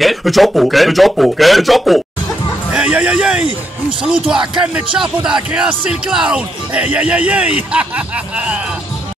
Che? È Cioppo! Che? È Cioppo! Che? È Cioppo! Ehi ehi ehi ehi! Un saluto a Ken Ciapo da Creassi il Clown! Ehi ehi ehi ehi!